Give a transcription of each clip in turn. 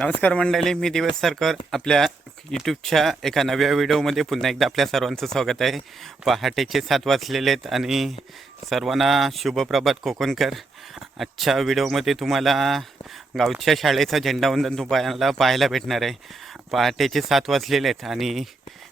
नमस्कार मंडळी मी दिवस सरकर. आपल्या यूट्यूबच्या एका नव्या व्हिडिओमध्ये पुन्हा एकदा आपल्या सर्वांचं स्वागत आहे. पहाटेचे सात वाजलेले आहेत आणि सर्वांना शुभप्रभात कोकणकर. आजच्या व्हिडिओमध्ये तुम्हाला गावच्या शाळेचा झेंडावंदन तुम्हाला पाहायला भेटणार आहे. पहाटेचे सात वाजलेले आहेत आणि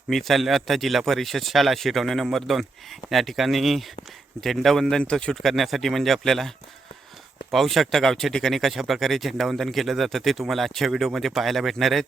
मी चाललो आता जिल्हा परिषद शाळा शिरवणे नंबर दोन. या ठिकाणी झेंडावंदनचं शूट करण्यासाठी म्हणजे आपल्याला पाहू शकता गावच्या ठिकाणी कशा प्रकारे झेंडावंदन केलं जातं ते तुम्हाला आजच्या व्हिडिओमध्ये पाहायला भेटणार आहेत.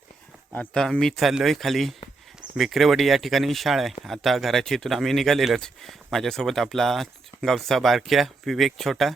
आता मी चाललो आहे खाली विक्रेवाडी या ठिकाणी शाळा आहे. आता घराच्या इथून आम्ही निघालेलोच. माझ्यासोबत आपला गावचा बारक्या विवेक छोटा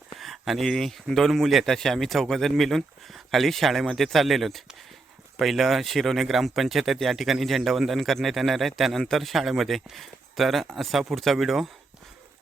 आणि दोन मुली आहेत. असे आम्ही चौघजण मिळून खाली शाळेमध्ये चाललेलोत पहिलं शिरोणे ग्रामपंचायत आहेत. या ठिकाणी झेंडावंदन करण्यात येणार आहे. त्यानंतर शाळेमध्ये. तर असा पुढचा व्हिडिओ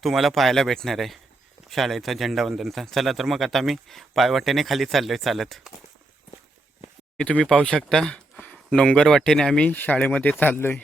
तुम्हाला पाहायला भेटणार आहे. शाळेचा झेंडावंदनचा चला तर मग आता मी पायवाटेने खाली चाललोय चालत. हे तुम्ही पाहू शकता डोंगर वाटेने आम्ही शाळेमध्ये चाललोय.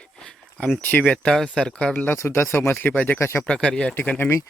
आमची व्यथा सरकारला सुद्धा समजली पाहिजे कशा प्रकारे या ठिकाणी आम्ही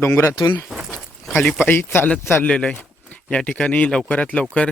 डोंगरातून खाली पायी चालत चाललेलो आहे. या ठिकाणी लवकरात लवकर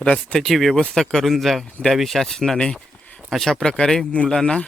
रस्त्याची व्यवस्था करून जा द्यावी शासनाने. अशा प्रकारे मुलांना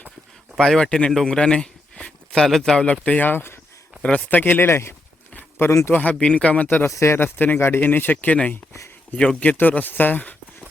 पायवाटेने डोंगराने चालत जावं लागतं. ह्या रस्ता केलेला आहे. परंतु हा बिनकामाचा रस्ता या रस्त्याने गाडी येणे शक्य नाही. योग्य तो रस्ता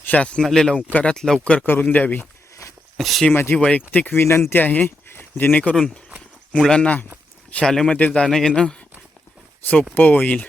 शासनाने लवकरात लवकर करून द्यावी अशी माझी वैयक्तिक विनंती आहे. जेणेकरून मुलांना शाळेमध्ये जाणं येणं सोपं होईल.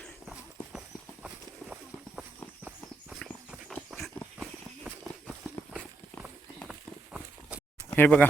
हे बघा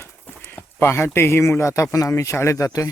पहाटे ही मुलं आता पण आम्ही शाळेत जातोय.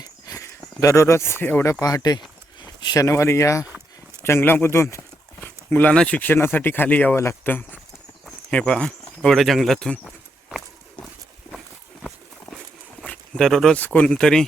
दररोज एवढ्या पहाटे शनिवारी या जंगलामधून मुलांना शिक्षणासाठी खाली यावं लागतं. हे पहा एवढ्या जंगलातून. दररोज कोणतरी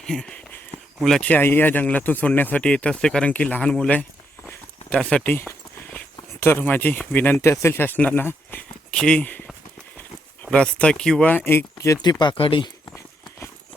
मुलाची आई या जंगलातून सोडण्यासाठी येत असते कारण की लहान मुलं आहे. त्यासाठी तर माझी विनंती असेल शासनाला की रस्ता किंवा एक ती पाकाडी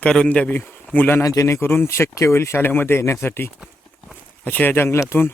करून द्यावी. मुलांना जेणेकरून शक्य होईल शाळेमध्ये येण्यासाठी. अशा या जंगलातून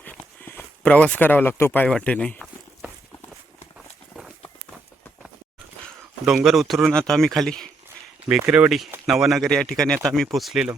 प्रवास करावा लागतो पायवाटेने डोंगर उतरून आता आम्ही खाली बेकरेवाडी नवानगर या ठिकाणी आता आम्ही पोचलेलो.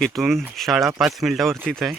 इथून शाळा पाच मिनिटावरतीच आहे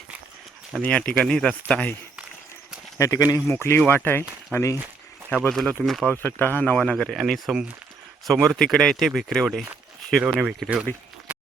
आणि या ठिकाणी रस्ता आहे. या ठिकाणी मोकळी वाट आहे आणि ह्या बाजूला तुम्ही पाहू शकता हा नवानगर आहे आणि सम समोर तिकडे आहे ते भिकरेवडे शिरवणे भिकरेवडी.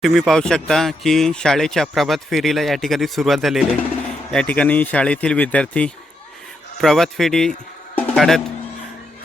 तुम्ही पाहू शकता की शाळेच्या प्रभात फेरीला या ठिकाणी सुरुवात झालेली आहे. या ठिकाणी शाळेतील विद्यार्थी प्रभात फेरी काढत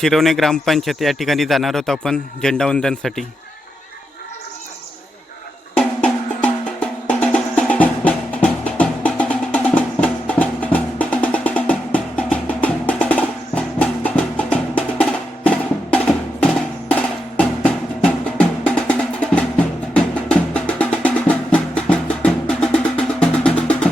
शिरवणे ग्रामपंचायत या ठिकाणी जाणार आहोत आपण झेंडावंदनसाठी.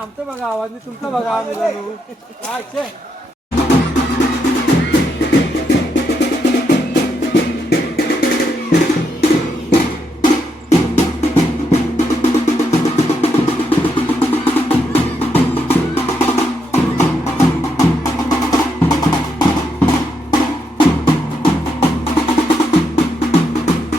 आमचं बघा आवाज नाही तुमचा बघा आम्ही अच्छा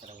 から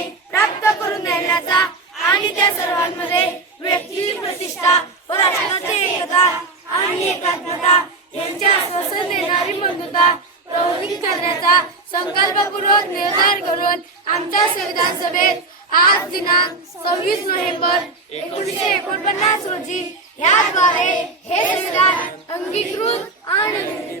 करण्याचा आणि त्या सर्वांमध्ये व्यक्तीची प्रतिष्ठा व राष्ट्राची एकता आणि एकात्मता यांच्या आश्वासन देणारी बंधुता प्रवृत्त करण्याचा संकल्पपूर्वक निर्धार करून आमच्या संविधान सभेत आज दिनांक सव्वीस नोव्हेंबर एकोणीसशे एकोणपन्नास रोजी याद्वारे हे संविधान अंगीकृत आणि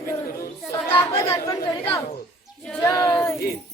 स्वतःपद अर्पण करीत आहोत. जय हिंद.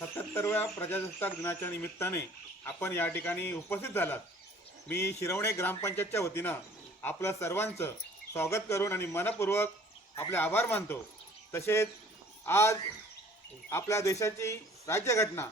सत्याहत्तरव्या प्रजासत्ताक दिनाच्या निमित्ताने आपण या ठिकाणी उपस्थित झालात. मी शिरवणे ग्रामपंचायतच्या वतीनं आपलं सर्वांचं स्वागत करून आणि मनपूर्वक आपले आभार मानतो. तसेच आज आपल्या देशाची राज्यघटना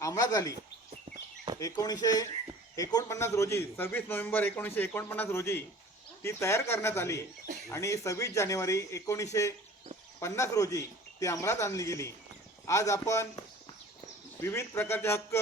अंमलात आली. एकोणीसशे एकोणपन्नास रोजी सव्वीस नोव्हेंबर एकोणीसशे एकोणपन्नास रोजी ती तयार करण्यात आली आणि सव्वीस जानेवारी एकोणीसशे पन्नास रोजी ती अंमलात आणली गेली. आज आपण विविध प्रकारचे हक्क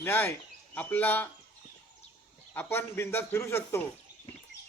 न्याय आपला आपण बिंदास फिरू शकतो.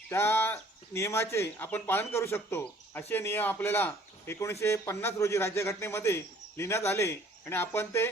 त्या नियमाचे आपण पालन करू शकतो. असे नियम आपल्याला एकोणीसशे पन्नास रोजी राज्यघटनेमध्ये लिहिण्यात आले आणि आपण ते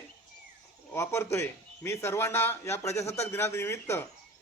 वापरतोय. मी सर्वांना या प्रजासत्ताक दिनानिमित्त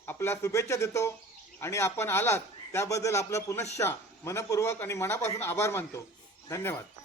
आपल्या शुभेच्छा देतो आणि आपण आलात त्याबद्दल आपलं पुनश्च मनपूर्वक आणि मनापासून आभार मानतो. धन्यवाद.